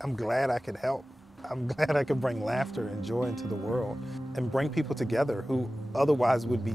I'm glad I could help. I'm glad I could bring laughter and joy into the world and bring people together who otherwise would be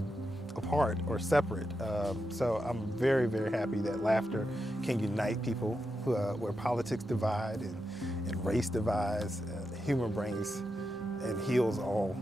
apart or separate. Um, so I'm very, very happy that laughter can unite people who, uh, where politics divide and, and race divides. Uh, humor brings and heals all.